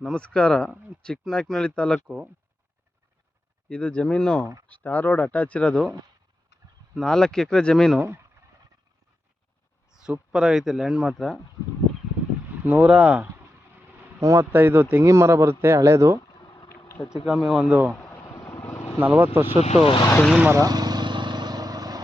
ನಮಸ್ಕಾರ. ಚಿಕ್ಕನಾಯಕನಹಳ್ಳಿ ತಾಲೂಕು. ಇದು ಜಮೀನು, ಸ್ಟಾರ್ ರೋಡ್ ಅಟ್ಯಾಚ್ ಇರೋದು. ನಾಲ್ಕು ಎಕರೆ ಜಮೀನು. ಸೂಪರ್ ಆಗೈತೆ ಲ್ಯಾಂಡ್ ಮಾತ್ರ. ನೂರ ಮೂವತ್ತೈದು ತೆಂಗಿನ ಮರ ಬರುತ್ತೆ ಹಳೇದು. ಹೆಚ್ಚು ಕಮ್ಮಿ ಒಂದು ನಲ್ವತ್ತು ವರ್ಷದ್ದು ತೆಂಗಿನ ಮರ.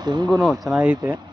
ತೆಂಗು ಚೆನ್ನಾಗೈತೆ.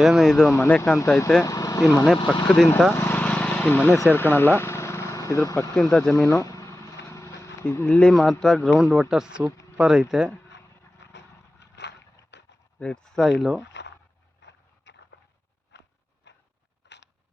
ಏನು ಇದು ಮನೆ ಕಾಣ್ತಾ ಐತೆ, ಈ ಮನೆ ಪಕ್ಕದಿಂದ, ಈ ಮನೆ ಸೇರ್ಕೊಳಲ್ಲ ಇದ್ರ ಪಕ್ಕದಿಂದ ಜಮೀನು. ಇಲ್ಲಿ ಮಾತ್ರ ಗ್ರೌಂಡ್ ವಾಟರ್ ಸೂಪರ್ ಐತೆ. ರೆಡ್ ಸಾಯಿಲು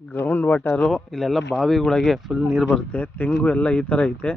ಗ್ರೌಂಡ್ ವಾಟರು ಇಲ್ಲೆಲ್ಲ ಬಾವಿಗಳಿಗೆ ಫುಲ್ ನೀರು ಬರುತ್ತೆ. ತೆಂಗು ಎಲ್ಲ ಈ ಥರ ಐತೆ.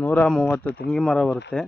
ನೂರ ಮೂವತ್ತು ತೆಂಗಿನ ಮರ ಬರುತ್ತೆ.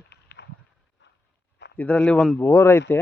ಇದರಲ್ಲಿ ಒಂದು ಬೋರ್ ಐತೆ,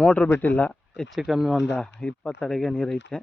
ಮೋಟ್ರ್ ಬಿಟ್ಟಿಲ್ಲ. ಹೆಚ್ಚು ಕಮ್ಮಿ ಒಂದು ಇಪ್ಪತ್ತು ಅಡಿಗೆ ನೀರು ಐತೆ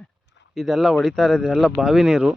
ಇದೆಲ್ಲ ಹೊಡಿತಾ ಇರೋದು ಎಲ್ಲ ಬಾವಿ ನೀರು.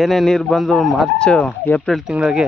ಏನೇ ನೀರು ಬಂದು ಮಾರ್ಚ್, ಏಪ್ರಿಲ್ ತಿಂಗಳಿಗೆ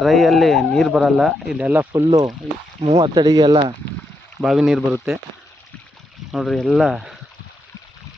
ಡ್ರೈಯಲ್ಲಿ ನೀರು ಬರಲ್ಲ. ಇಲ್ಲೆಲ್ಲ ಫುಲ್ಲು ಮೂವತ್ತು ಅಡಿಗೆ ಎಲ್ಲ ಬಾವಿ ನೀರು ಬರುತ್ತೆ. ನೋಡ್ರಿ, ಎಲ್ಲ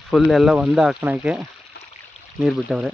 ಫುಲ್ ಎಲ್ಲ ಒಂದೇ ಹಾಕೋಣಕ್ಕೆ ನೀರು ಬಿಟ್ಟವ್ರೆ.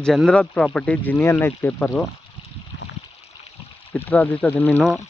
ಜನರಲ್ ಪ್ರಾಪರ್ಟಿ, ಜಿನಿಯನ್ ನೈಟ್ ಪೇಪರು. ಪಿತ್ರಾರ್ಜಿತ ಜಮೀನು.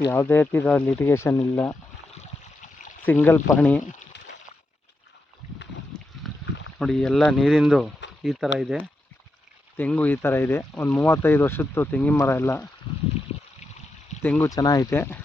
ಯಾವುದೇ ರೀತಿಯ ಲಿಟಿಗೇಷನ್ ಇಲ್ಲ. ಸಿಂಗಲ್ ಪಾಣಿ. ನೋಡಿ, ಎಲ್ಲ ನೀರಿಂದು ಈ ಥರ ಇದೆ. ತೆಂಗು ಈ ಥರ ಇದೆ. ಒಂದು ಮೂವತ್ತೈದು ವರ್ಷದ್ದು ತೆಂಗಿನ ಮರ ಎಲ್ಲ. ತೆಂಗು ಚೆನ್ನಾಗೈತೆ.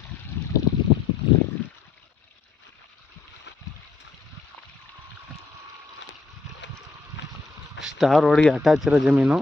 ಸ್ಟಾರ್ ರೋಡ್ಗೆ ಅಟ್ಯಾಚ್ ಇರೋ ಜಮೀನು.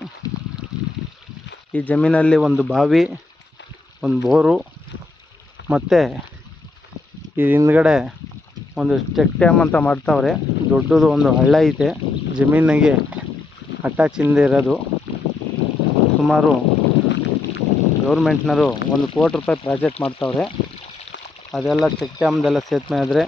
ಈ ಜಮೀನಲ್ಲಿ ಒಂದು ಬಾವಿ, ಒಂದು ಬೋರು ಮತ್ತು ಈ ಹಿಂದ್ಗಡೆ ಒಂದು ಚೆಕ್ ಡ್ಯಾಮ್ ಅಂತ ಮಾಡ್ತಾವ್ರೆ. ದೊಡ್ಡದು ಒಂದು ಹಳ್ಳ ಐತೆ. ಜಮೀನಿಗೆ ಅಟ್ಯಾಚ್ ಹಿಂದೆ ಇರೋದು. ಸುಮಾರು ಗೌರ್ಮೆಂಟ್ನವರು ಒಂದು ಕೋಟಿ ರೂಪಾಯಿ ಪ್ರಾಜೆಕ್ಟ್ ಮಾಡ್ತಾವ್ರೆ. ಅದೆಲ್ಲ ಚೆಕ್ ಡ್ಯಾಮ್ದೆಲ್ಲ ಸೇತುವೆ ಆದರೆ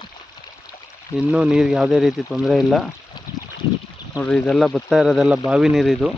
ಇನ್ನೂ ನೀರಿಗೆ ಯಾವುದೇ ರೀತಿ ತೊಂದರೆ ಇಲ್ಲ. ನೋಡ್ರಿ, ಇದೆಲ್ಲ ಬತ್ತಾ ಇರೋದೆಲ್ಲ ಬಾವಿ ನೀರಿದು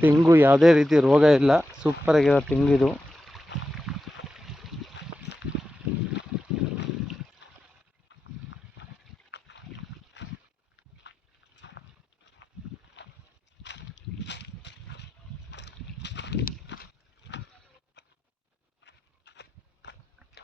ತೆಂಗು ಯಾವುದೇ ರೀತಿ ರೋಗ ಇಲ್ಲ ಸೂಪರ್ ಆಗಿರೋ ತೆಂಗು ಇದು.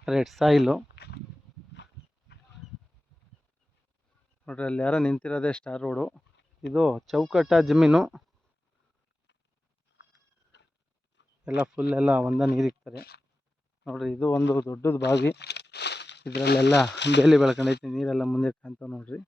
Red soil. ನೋಡ್ರಿ ಅಲ್ಲಿ ಯಾರೋ ನಿಂತಿರೋದೇ ಸ್ಟಾರ್ ರೋಡು ಇದು ಚೌಕಟ್ಟ ಜಮೀನು. ಎಲ್ಲ ಫುಲ್ ಎಲ್ಲ ಒಂದ ನೀರಿಕ್ತಾರೆ ನೋಡ್ರಿ, ಇದು ಒಂದು ದೊಡ್ಡದು ಬಾವಿ. ಇದರಲ್ಲೆಲ್ಲ ಬೇಲಿ ಬೆಳ್ಕೊಂಡೈತಿ, ನೀರೆಲ್ಲ ಮುಂದೆ ಕಾಣ್ತಾವೆ ನೋಡ್ರಿ.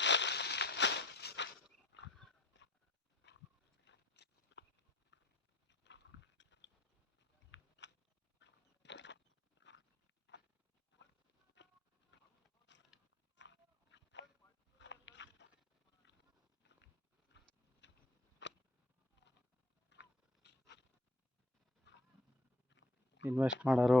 ಇನ್ವೆಸ್ಟ್ ಮಾಡೋರು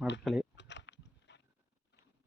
ಮಾಡ್ಕೊಳ್ಳಿ.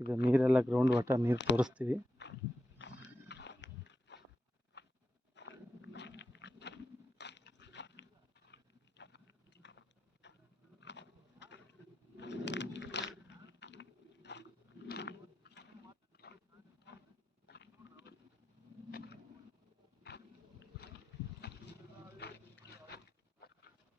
ಇದು ನೀರೆಲ್ಲ ಗ್ರೌಂಡ್ ವಾಟರ್ ನೀರು ತೋರಿಸ್ತೀವಿ.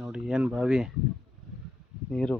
ನೋಡಿ, ಏನು ಬಾವಿ? ನೀರು.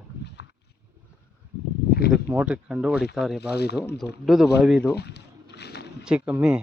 ಇದಕ್ಕೆ ಮೋಟ್ರ್ ಇಟ್ಕೊಂಡು ಹೊಡಿತಾವ್ರಿ ಬಾವಿದು. ದೊಡ್ಡದು ಬಾವಿ ಇದು ಹೆಚ್ಚು ಕಮ್ಮಿ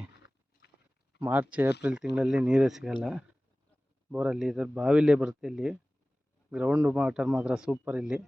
ಮಾರ್ಚ್, ಏಪ್ರಿಲ್ ತಿಂಗಳಲ್ಲಿ ನೀರೇ ಸಿಗಲ್ಲ. ಬೋರಲ್ಲಿ ಇದ್ರ ಬಾವಿಲೇ ಬರುತ್ತೆ ಇಲ್ಲಿ. ಗ್ರೌಂಡ್ ವಾಟರ್ ಮಾತ್ರ ಸೂಪರ್ ಇಲ್ಲಿ.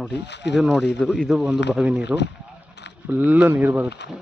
ನೋಡಿ. ಇದು ನೋಡಿ, ಇದು ಇದು ಒಂದು ಬಾವಿ ನೀರು. ಫುಲ್ಲು ನೀರು ಬರುತ್ತೆ.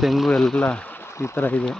ತೆಂಗು ಎಲ್ಲ ಈ ಥರ ಇದೆ.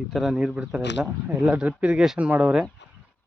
ಈ ತರ ನೀರು ಬಿಡ್ತಾರೆ ಎಲ್ಲ. ಎಲ್ಲ ಡ್ರಿಪ್ ಇರಿಗೇಷನ್ ಮಾಡೋರೆ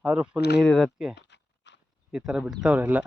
ಆದರೂ ಫುಲ್ ನೀರು ಇರೋದಕ್ಕೆ ಈ ಥರ ಬಿಡ್ತಾವ್ರೆಲ್ಲ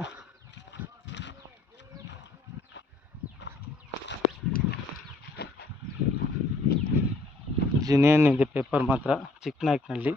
ಇದೆ ಪೇಪರ್ ಮಾತ್ರ ಚಿಕ್ಕನಾಯ್ಕನಹಳ್ಳಿ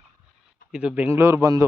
ಇದು ಬೆಂಗಳೂರು ಬಂದು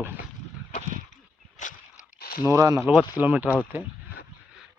ನೂರ ನಲ್ವತ್ತು ಕಿಲೋಮೀಟ್ರ್ ಆಗುತ್ತೆ.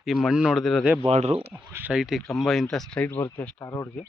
ಈ ಮಣ್ಣು ನೋಡ್ದಿರೋದೇ ಬಾರ್ಡ್ರು. ಸ್ಟ್ರೈಟ್ ಈ ಕಂಬ ಇಂಥ ಸ್ಟ್ರೈಟ್ ಬರುತ್ತೆ ಸ್ಟಾರ್ ರೋಡ್ಗೆ.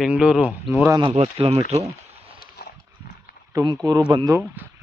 ಬೆಂಗಳೂರು ನೂರ ನಲ್ವತ್ತು ಕಿಲೋಮೀಟ್ರು. ತುಮಕೂರು ಬಂದು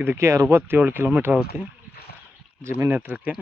ಇದಕ್ಕೆ ಅರವತ್ತೇಳು ಕಿಲೋಮೀಟ್ರ್ ಆಗುತ್ತೆ ಜಮೀನು ಹತ್ರಕ್ಕೆ.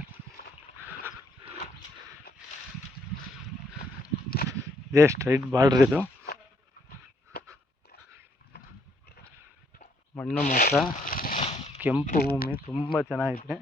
ಇದೇ ಸ್ಟ್ರೈಟ್ ಬಾರ್ಡ್ರ್ ಇದು ಮಣ್ಣು ಮಾತ್ರ. ಕೆಂಪು ಭೂಮಿ ತುಂಬ ಚೆನ್ನಾಗಿದೆ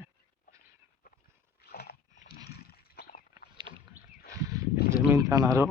ಜಮೀನ್ ತಾನಾರು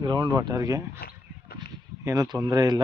ಗ್ರೌಂಡ್ ವಾಟರ್ಗೆ ಏನೂ ತೊಂದರೆ ಇಲ್ಲ.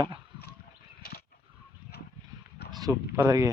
ಸೂಪರಾಗಿ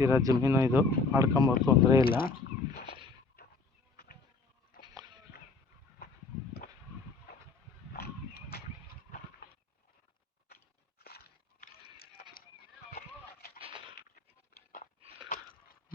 ಇರೋ ಜಮೀನು ಇದು. ಮಾಡ್ಕೊಂಬೋದು ತೊಂದರೆ ಇಲ್ಲ.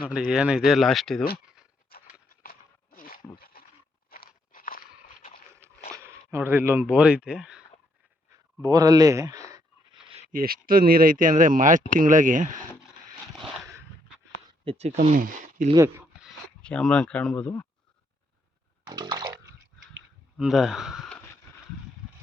ನೋಡಿ ಏನಿದೆ ಲಾಸ್ಟ್ ಇದು. ನೋಡ್ರಿ, ಇಲ್ಲೊಂದು ಬೋರ್ ಐತೆ. ಬೋರಲ್ಲಿ ಎಷ್ಟು ನೀರೈತೆ ಅಂದರೆ ಮಾರ್ಚ್ ತಿಂಗಳಿಗೆ ಹೆಚ್ಚು ಕಮ್ಮಿ ಇಲ್ಲಿಗೆ ಕ್ಯಾಮ್ರಾ ಕಾಣ್ಬೋದು. ಒಂದು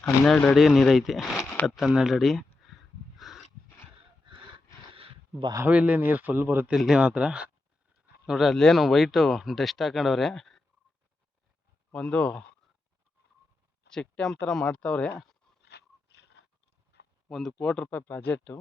ಹನ್ನೆರಡು ಅಡಿ ನೀರೈತೆ ಹತ್ತು ಹನ್ನೆರಡು ಅಡಿ. ಬಾವಿಲಿ ನೀರು ಫುಲ್ ಬರುತ್ತೆ ಇಲ್ಲಿ ಮಾತ್ರ. ನೋಡ್ರಿ ಅಲ್ಲೇನು ವೈಟು ಡಸ್ಟ್ ಹಾಕೊಂಡವ್ರೆ. ಒಂದು ಚೆಕ್ ಡ್ಯಾಮ್ ಥರ ಮಾಡ್ತಾವ್ರೆ. ಒಂದು ಕೋಟಿ ರೂಪಾಯಿ ಪ್ರಾಜೆಕ್ಟು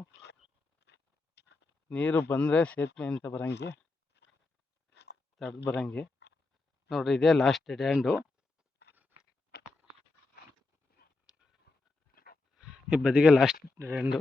ನೀರು ಬಂದರೆ ಸೇತುವೆ ಅಂತ ಬರೋಂಗೆ. ತಡೆದು ಬರೋಂಗೆ. ನೋಡ್ರಿ ಇದೇ ಲಾಸ್ಟ್ ಡೆಡ್ ಹ್ಯಾಂಡು ಈ ಬದಿಗೆ ಲಾಸ್ಟ್ ಡೆಡ್ ಹ್ಯಾಂಡು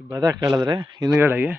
ಈ ಬದ ಕಳೆದ್ರೆ ಹಿಂದ್ಗಡೆಗೆ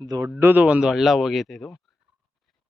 ದೊಡ್ಡದು ಒಂದು ಹಳ್ಳ ಹೋಗೈತೆ ಇದು.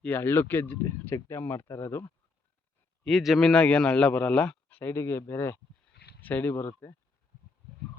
ಈ ಹಳ್ಳಕ್ಕೆ ಚೆಕ್ ಡ್ಯಾಮ್ ಮಾಡ್ತಾ ಇರೋದು. ಈ ಜಮೀನಾಗ ಏನು ಹಳ್ಳ ಬರಲ್ಲ ಸೈಡಿಗೆ ಬೇರೆ ಸೈಡಿಗೆ ಬರುತ್ತೆ.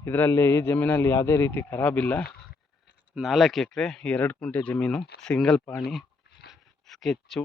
ಇದರಲ್ಲಿ ಈ ಜಮೀನಲ್ಲಿ ಯಾವುದೇ ರೀತಿ ಖರಾಬಿಲ್ಲ ನಾಲ್ಕು ಎಕರೆ, ಎರಡು ಕುಂಟೆ ಜಮೀನು ಸಿಂಗಲ್ ಪಾಣಿ ಸ್ಕೆಚ್ಚು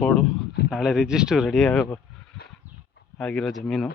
ಬೋರ್ಡು ನಾಳೆ ರಿಜಿಸ್ಟ್ರ್ ರೆಡಿ ಆಗೋ ಆಗಿರೋ ಜಮೀನು.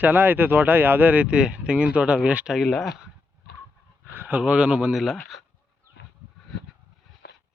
ಚೆನ್ನಾಗೈತೆ ತೋಟ, ಯಾವುದೇ ರೀತಿ ತೆಂಗಿನ ತೋಟ ವೇಸ್ಟ್ ಆಗಿಲ್ಲ. ರೋಗನೂ ಬಂದಿಲ್ಲ.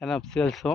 ಏನೋ ಸೇಲ್ಸು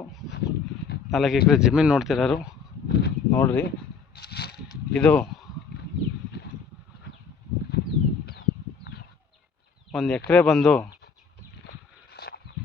ನಾಲ್ಕು ಎಕರೆ ಜಮೀನು ನೋಡ್ತಿರೋರು. ನೋಡ್ರಿ. ಇದು ಒಂದು ಎಕರೆ ಬಂದು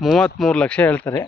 ಮೂವತ್ತ್ಮೂರು ಲಕ್ಷ ಹೇಳ್ತಾರೆ.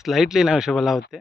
ಸ್ಲೈಟ್ಲಿ ನೆಗೋಷಿಯಬಲ್ ಆಗುತ್ತೆ.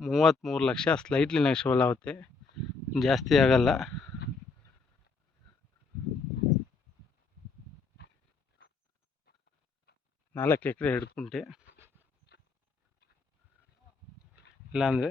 ಮೂವತ್ತ್ಮೂರು ಲಕ್ಷ ಸ್ಲೈಟ್ಲಿ ನೆಗೋಷಿಯಬಲ್ ಆಗುತ್ತೆ. ಜಾಸ್ತಿ ಆಗಲ್ಲ. ನಾಲ್ಕು ಎಕರೆ ಎರಡು ಕುಂಟೆ ಇಲ್ಲಾಂದರೆ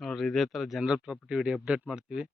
ನೋಡಿರಿ, ಇದೇ ಥರ ಜನರಲ್ ಪ್ರಾಪರ್ಟಿ ವಿಡಿಯೋ ಅಪ್ಡೇಟ್ ಮಾಡ್ತೀವಿ.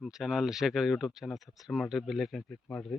ನಮ್ಮ channel Shekhar YouTube channel subscribe ಮಾಡಿರಿ ಬೆಲ್ಲೈಕನ್ ಕ್ಲಿಕ್ ಮಾಡಿರಿ.